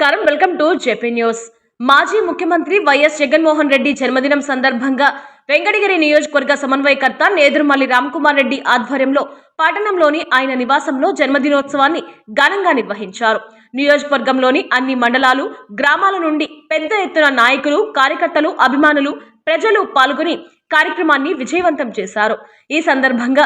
నమస్కారం. Welcome to JP news. మాజీ ముఖ్యమంత్రి వైఎస్ జగన్మోహన్ రెడ్డి జన్మదినం సందర్భంగా వెంకటగిరి నియోజకవర్గ సమన్వయకర్త నేదురుమల్లి రామకుమార్ రెడ్డి ఆధ్వర్యంలో పట్టణంలోని ఆయన నివాసంలో జన్మదినోత్సవాన్ని ఘనంగా నిర్వహించారు. నియోజకవర్గంలోని అన్ని మండలాలు గ్రామాల నుండి పెద్ద ఎత్తున నాయకులు కార్యకర్తలు అభిమానులు ప్రజలు పాల్గొని కార్యక్రమాన్ని విజయవంతం చేశారు. ఈ సందర్భంగా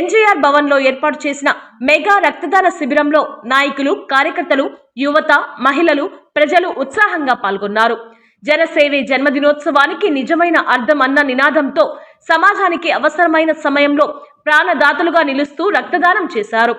ఎన్జీఆర్ భవన్లో ఏర్పాటు చేసిన మెగా రక్తదాన శిబిరంలో నాయకులు కార్యకర్తలు యువత మహిళలు ప్రజలు ఉత్సాహంగా పాల్గొన్నారు. జనసేవే జన్మదినోత్సవానికి నిజమైన అర్థం అన్న నినాదంతో సమాజానికి అవసరమైన సమయంలో ప్రాణదాతలుగా నిలుస్తూ రక్తదానం చేశారు.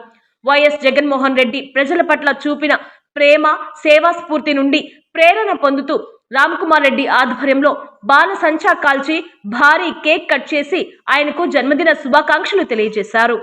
వైఎస్ జగన్మోహన్ రెడ్డి ప్రజల పట్ల చూపిన ప్రేమ సేవా స్ఫూర్తి నుండి ప్రేరణ పొందుతూ రామకుమార్ రెడ్డి ఆధ్వర్యంలో బాణసంచా కాల్చి భారీ కేక్ కట్ చేసి ఆయనకు జన్మదిన శుభాకాంక్షలు తెలియజేశారు.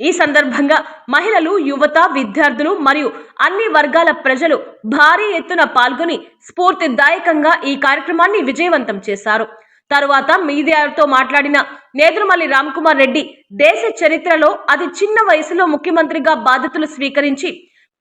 ఈ సందర్భంగా మహిళలు యువత విద్యార్థులు మరియు అన్ని వర్గాల ప్రజలు భారీ ఎత్తున పాల్గొని స్ఫూర్తిదాయకంగా ఈ కార్యక్రమాన్ని విజయవంతం చేశారు. తరువాత మీడియాతో మాట్లాడిన నేదురుమల్లి రామ్కుమార్ రెడ్డి దేశ చరిత్రలో అతి చిన్న వయసులో ముఖ్యమంత్రిగా బాధ్యతలు స్వీకరించి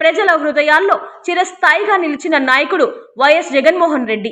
ప్రజల హృదయాల్లో చిరస్థాయిగా నిలిచిన నాయకుడు వైఎస్ జగన్మోహన్ రెడ్డి.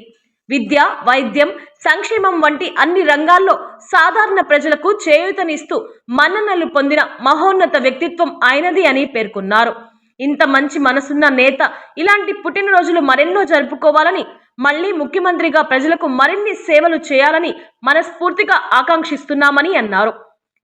విద్య వైద్యం సంక్షేమం వంటి అన్ని రంగాల్లో సాధారణ ప్రజలకు చేయూతనిస్తూ మన్ననలు పొందిన మహోన్నత వ్యక్తిత్వం ఆయనది అని పేర్కొన్నారు. ఇంత మంచి మనసున్న నేత ఇలాంటి పుట్టినరోజులు మరెన్నో జరుపుకోవాలని మళ్ళీ ముఖ్యమంత్రిగా ప్రజలకు మరిన్ని సేవలు చేయాలని మనస్ఫూర్తిగా ఆకాంక్షిస్తున్నామని అన్నారు.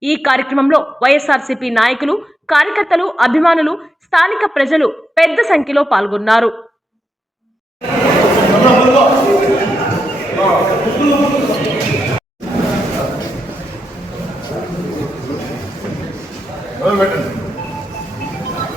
ఈ కార్యక్రమంలో వైఎస్ఆర్సీపీ నాయకులు కార్యకర్తలు అభిమానులు స్థానిక ప్రజలు పెద్ద సంఖ్యలో పాల్గొన్నారు.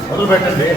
మొదలు పెట్టండి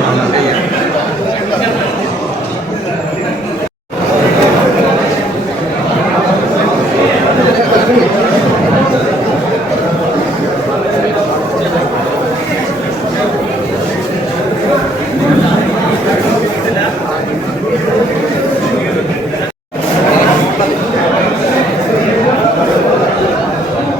Gracias.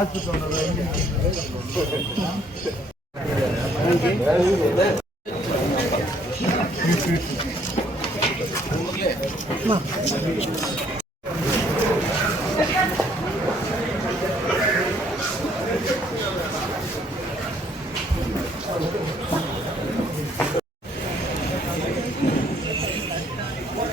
Just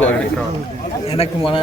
like that. వెనక్కి మన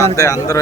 అంతే అందరూ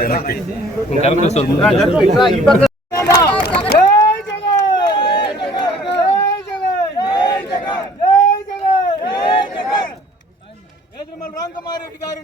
వెనక్కి ఎదురుమల రామకుమారెడ్డి గారి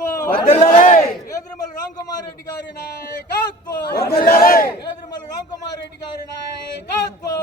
నాయకత్వం ఎదురుమల రామకుమారెడ్డి గారి నాయకత్వం. ఎదురుమల రామకుమారెడ్డి గారి నాయకత్వం.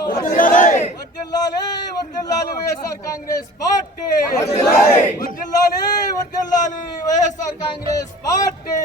వర్దిల్లాలి వర్దిల్లాలి వైఎస్ఆర్ కాంగ్రెస్ పార్టీ. వర్దిల్లాలి వర్దిల్లాలి YSR Congress party.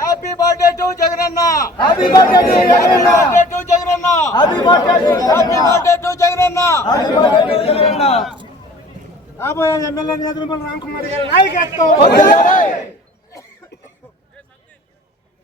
Happy birthday to Jagananna. Happy birthday to Jagananna. Birthday to Jagananna. Happy birthday to Jagananna. రాబోయే ఎమ్మెల్యే నేతృత్వం రామకుమార్ గారి నాయకత్వం.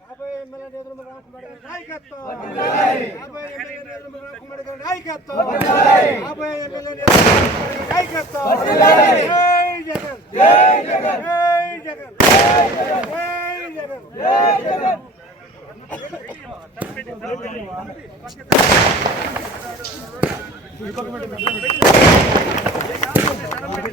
రాబోయే ఎమ్మెల్యే నేతృత్వం రామకుమార్ గారి నాయకత్వం. రాబోయే ఎమ్మెల్యే నేతృత్వం రామకుమార్ గారి నాయకత్వం. రాబోయే ఎమ్మెల్యే నేతృత్వం రామకుమార్ గారి నాయకత్వం. జై జగన్ జై జగన్. జై జగన్. జై జగన్. జై జగన్.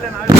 Gracias.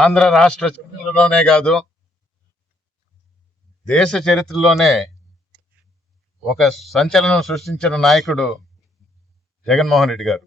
ఆంధ్ర రాష్ట్ర చరిత్రలోనే కాదు దేశ చరిత్రలోనే ఒక సంచలనం సృష్టించిన నాయకుడు జగన్మోహన్ రెడ్డి గారు.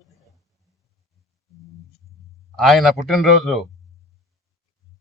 ఆయన పుట్టినరోజు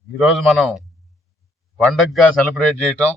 ఈరోజు మనం పండగగా సెలబ్రేట్ చేయటం.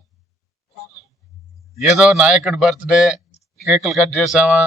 ఏదో నాయకుడి బర్త్డే కేకులు కట్ చేసామా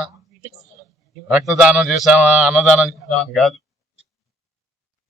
రక్తదానం చేసామా అన్నదానం చేసామా కాదు.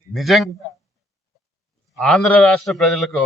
నిజంగా ఆంధ్ర రాష్ట్ర ప్రజలకు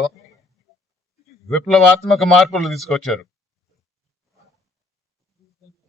విప్లవాత్మక మార్పులు తీసుకొచ్చారు.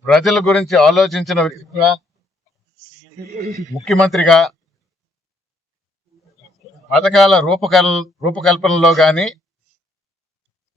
ప్రజల గురించి ఆలోచించిన వ్యక్తిగా ముఖ్యమంత్రిగా పథకాల రూపకల్ రూపకల్పనలో కానీ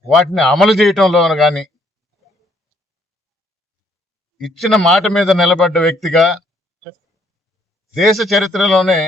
వాటిని అమలు చేయటంలో కానీ ఇచ్చిన మాట మీద నిలబడ్డ వ్యక్తిగా దేశ చరిత్రలోనే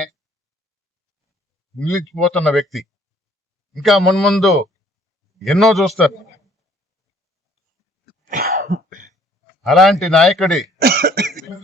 నిలిచిపోతున్న వ్యక్తి. ఇంకా మున్ముందు ఎన్నో చూస్తారు. అలాంటి నాయకుడి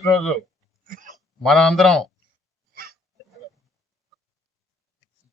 రోజు మనం అందరం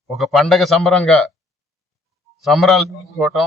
ఒక పండగ సంబరంగా సంబరాలు చేసుకోవటం.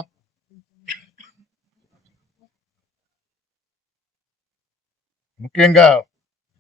ముఖ్యంగా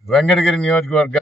వెంకటగిరి నియోజకవర్గ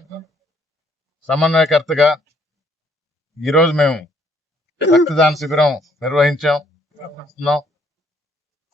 సమన్వయకర్తగా ఈరోజు మేము రక్తదాన శిబిరం నిర్వహించాం. నిర్వహిస్తున్నాం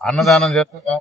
అన్నదానం చేస్తున్నాం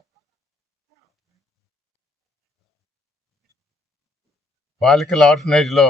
బాలికల ఆర్ఫనేజ్లో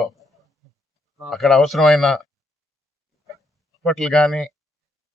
అక్కడ అవసరమైన హాస్పిటల్ కానీ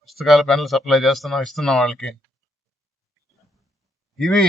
పుస్తకాల పెన్నులు సప్లై చేస్తున్నాం ఇస్తున్నాం వాళ్ళకి. ఇవి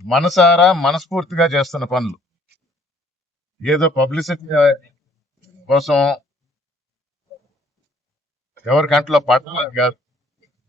మనసారా మనస్ఫూర్తిగా చేస్తున్న పనులు. ఏదో పబ్లిసిటీ కోసం ఎవరి కంట్లో పట్టలేదు కాదు.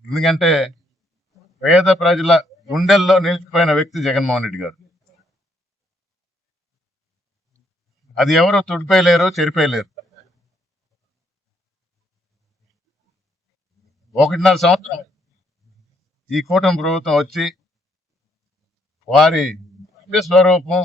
ఎందుకంటే పేద ప్రజల గుండెల్లో నిలిచిపోయిన వ్యక్తి జగన్మోహన్ రెడ్డి గారు. అది ఎవరు తుడిపేయలేరు చెరిపేయలేరు ఒకటిన్నర సంవత్సరం ఈ కూటమి ప్రభుత్వం వచ్చి వారి స్వరూపం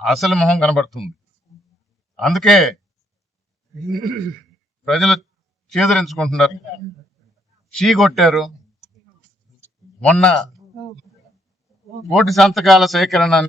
అసలు మొహం కనబడుతుంది. అందుకే ప్రజలు చేదరించుకుంటున్నారు. చీ కొట్టారు మొన్న కోటి సంతకాల సేకరణ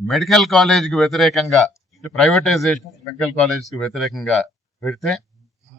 మెడికల్ కాలేజీకి వ్యతిరేకంగా ప్రైవేటైజేషన్ మెడికల్ కాలేజీకి వ్యతిరేకంగా పెడితే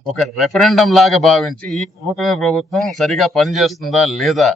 ఒక రెఫరెండం లాగా భావించి ఈ కూటమి ప్రభుత్వం సరిగా పనిచేస్తుందా లేదా?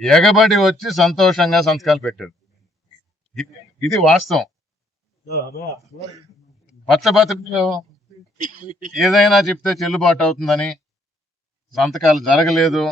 ఎగబడి వచ్చి సంతోషంగా సంతకాలు పెట్టారు. ఇది- వాస్తవం. పచ్చబతుకులో ఏదైనా చెప్తే చెల్లుబాటు అవుతుందని సంతకాలు జరగలేదు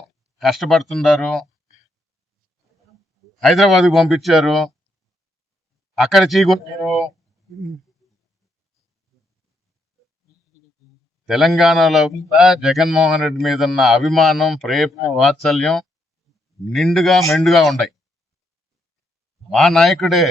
కష్టపడుతున్నారు హైదరాబాద్కి పంపించారు అక్కడ చీకొట్టారు. తెలంగాణలో కూడా జగన్మోహన్ రెడ్డి మీద ఉన్న అభిమానం ప్రేమ వాత్సల్యం నిండుగా మెండుగా ఉన్నాయి. మా నాయకుడే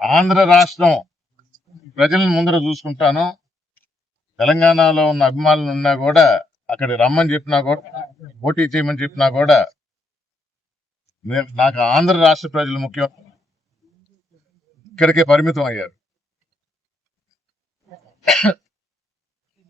ఆంధ్ర రాష్ట్రం ప్రజలను ముందర చూసుకుంటాను. తెలంగాణలో ఉన్న అభిమానులు ఉన్నా కూడా అక్కడ రమ్మని చెప్పినా కూడా పోటీ చేయమని చెప్పినా కూడా నేను- నాకు ఆంధ్ర రాష్ట్ర ప్రజలు ముఖ్యం. ఇక్కడికే పరిమితం అయ్యారు.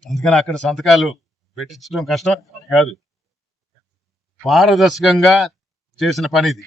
అందుకని అక్కడ సంతకాలు పెట్టించడం కష్టం కాదు. పారదర్శకంగా చేసిన పని ఇది.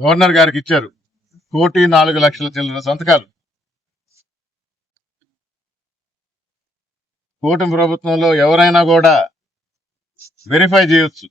గవర్నర్ గారికి ఇచ్చారు. కోటి నాలుగు లక్షల చిల్లర సంతకాలు. కూటమి ప్రభుత్వంలో ఎవరైనా కూడా వెరిఫై చేయొచ్చు.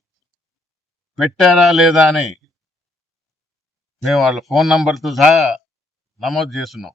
పెట్టారా లేదా అని మేము వాళ్ళ ఫోన్ నంబర్తో సహా నమోదు చేస్తున్నాం.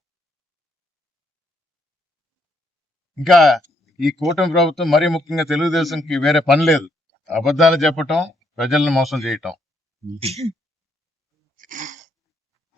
ఇంకా ఈ కూటమి ప్రభుత్వం మరీ ముఖ్యంగా తెలుగుదేశంకి వేరే పని లేదు. అబద్ధాలు చెప్పటం ప్రజలను మోసం చేయటం.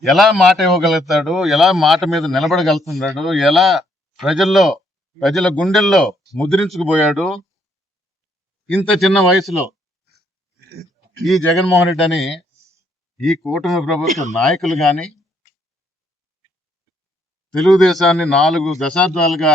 ఎలా మాట ఇవ్వగలుగుతాడు? ఎలా మాట మీద నిలబడగలుగుతున్నాడు? ఎలా ప్రజల్లో ప్రజల గుండెల్లో ముద్రించుకుపోయాడు? ఇంత చిన్న వయసులో ఈ జగన్మోహన్ రెడ్డి అని ఈ కూటమి ప్రభుత్వ నాయకులు కానీ తెలుగుదేశాన్ని నాలుగు దశాబ్దాలుగా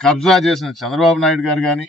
కబ్జా చేసిన చంద్రబాబు నాయుడు గారు కానీ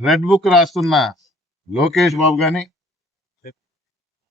రెడ్ బుక్ రాస్తున్న లోకేష్ బాబు కానీ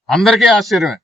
అందరికీ ఆశ్చర్యమే.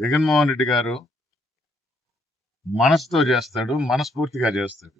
జగన్మోహన్ రెడ్డి గారు మనసుతో చేస్తాడు మనస్ఫూర్తిగా చేస్తాడు.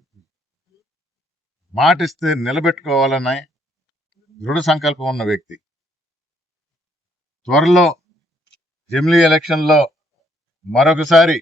మాట ఇస్తే దృఢ సంకల్పం ఉన్న వ్యక్తి. త్వరలో జమిలీ ఎలక్షన్లో మరొకసారి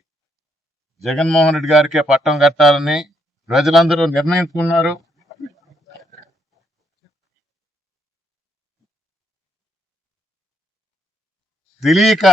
జగన్మోహన్ రెడ్డి గారికే పట్టం కట్టాలని ప్రజలందరూ నిర్ణయించుకున్నారు. తెలియక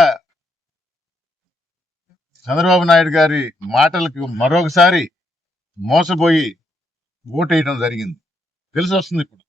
చంద్రబాబు నాయుడు గారి మాటలకు మరొకసారి మోసపోయి ఓటేయడం జరిగింది. తెలిసి వస్తుంది ఇప్పుడు.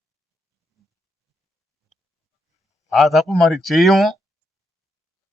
ఆ తప్పు మరి చెయ్యము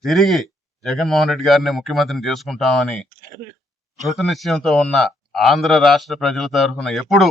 తిరిగి జగన్మోహన్ రెడ్డి గారిని ముఖ్యమంత్రిని చేసుకుంటామని కృతనిశ్చయంతో ఉన్న ఆంధ్ర రాష్ట్ర ప్రజల తరఫున ఎప్పుడు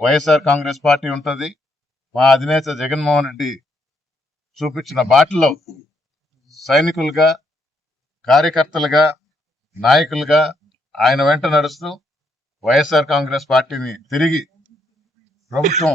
వైఎస్ఆర్ కాంగ్రెస్ పార్టీ ఉంటుంది? మా అధినేత జగన్మోహన్ రెడ్డి చూపించిన బాటలో సైనికులుగా కార్యకర్తలుగా నాయకులుగా ఆయన వెంట నడుస్తూ వైఎస్ఆర్ కాంగ్రెస్ పార్టీని తిరిగి ప్రభుత్వం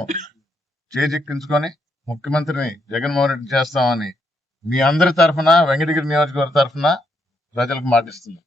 చేజిక్కించుకొని ముఖ్యమంత్రిని జగన్మోహన్ రెడ్డి చేస్తామని మీ అందరి తరఫున వెంకటగిరి నియోజకవర్గ తరఫున ప్రజలకు మాటిస్తుంది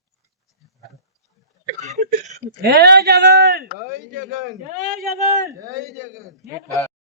జై జగన్! జై జగన్!